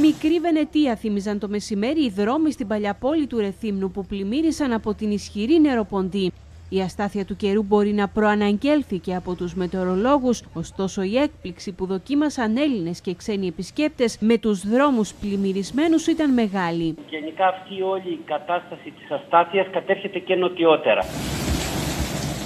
Μικρή Βενετία θύμιζαν το μεσημέρι οι δρόμοι στην παλιά πόλη του Ρεθύμνου που πλημμύρισαν από την ισχυρή νεροποντή. Η αστάθεια του καιρού μπορεί να προαναγγέλθηκε από τους μετεωρολόγους, ωστόσο η έκπληξη που δοκίμασαν Έλληνες και ξένοι επισκέπτες με τους δρόμους πλημμυρισμένους ήταν μεγάλη. Γενικά αυτή όλη η κατάσταση της αστάθειας κατέρχεται και νοτιότερα.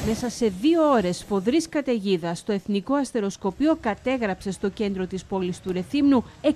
Μέσα σε δύο ώρες φοδρής καταιγίδα, το Εθνικό Αστεροσκοπείο κατέγραψε στο κέντρο της πόλης του Ρεθύμνου 60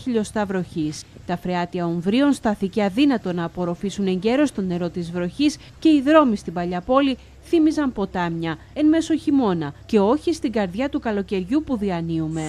χιλιοστά βροχής. Τα φρεάτια ομβρίων στάθηκε αδύνατο να απορροφήσουν εγκαίρως το νερό της βροχής και οι δρόμοι στην παλιά πόλη θύμιζαν ποτάμια εν μέσω χειμώνα και όχι στην καρδιά του καλοκαιριού που διανύουμε.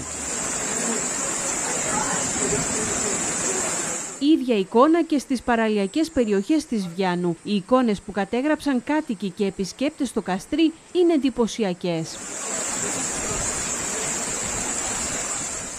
Ίδια εικόνα και στις παραλιακές περιοχές της Βιάνου. Οι εικόνες που κατέγραψαν κάτοικοι και επισκέπτες στο Καστρί είναι εντυπωσιακές.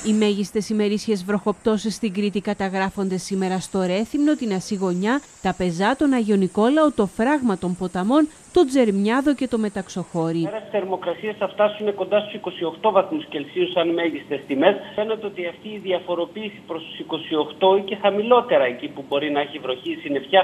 Οι μέγιστες ημερήσιες βροχοπτώσεις στην Κρήτη καταγράφονται σήμερα στο Ρέθυμνο, την Ασιγονιά, τα Πεζά, τον Αγιο Νικόλαο, το Φράγμα των Ποταμών, το Τζερμιάδο και το Μεταξοχώρι. Οι θερμοκρασίε θα φτάσουν κοντά στους 28 βαθμούς Κελσίου σαν μέγιστες τιμές. Φαίνεται ότι αυτή η διαφοροποίηση προς τους 28 ή και χαμηλότερα εκεί που μπορεί να έχει βροχή η συννεφιά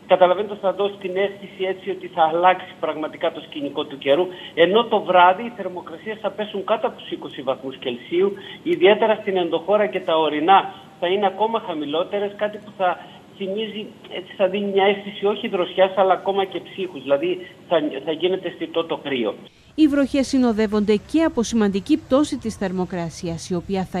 καταλαβαίνετε θα δώσει την αίσθηση έτσι ότι θα αλλάξει πραγματικά το σκηνικό του καιρού. Ενώ το βράδυ οι θερμοκρασίες θα πέσουν κάτω από τους 20 βαθμούς Κελσίου, ιδιαίτερα στην ενδοχώρα και τα ορεινά θα είναι ακόμα χαμηλότερες, κάτι που θα θυμίζει, έτσι θα δίνει μια αίσθηση όχι δροσιάς, αλλά ακόμα και ψύχους. Δηλαδή θα, θα γίνεται αισθητό το κρύο. Οι βροχές συνοδεύονται και από σημαντική πτώση της θερμοκρασίας, η οποία θα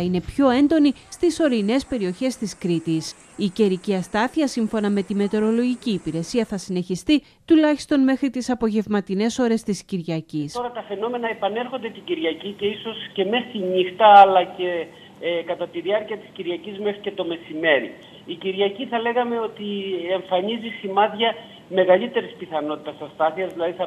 είναι πιο έντονη στις ορεινές περιοχές της Κρήτης. Η καιρική αστάθεια, σύμφωνα με τη Μετεωρολογική Υπηρεσία, θα συνεχιστεί τουλάχιστον μέχρι τις απογευματινές ώρες της Κυριακής. Τώρα τα φαινόμενα επανέρχονται την Κυριακή και ίσως και μέσα στη νύχτα, αλλά και ε, κατά τη διάρκεια της Κυριακής μέχρι και το μεσημέρι. Η Κυριακή θα λέγαμε ότι εμφανίζει σημάδια μεγαλύτερης πιθανότητας αστάθειας, δηλαδή θα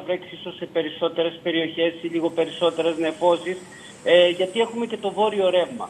βρέξει ίσως σε περισσότερες περιοχές ή λίγο περισσότερες νεφώσεις, ε, γιατί έχουμε και το βόρειο ρεύμα.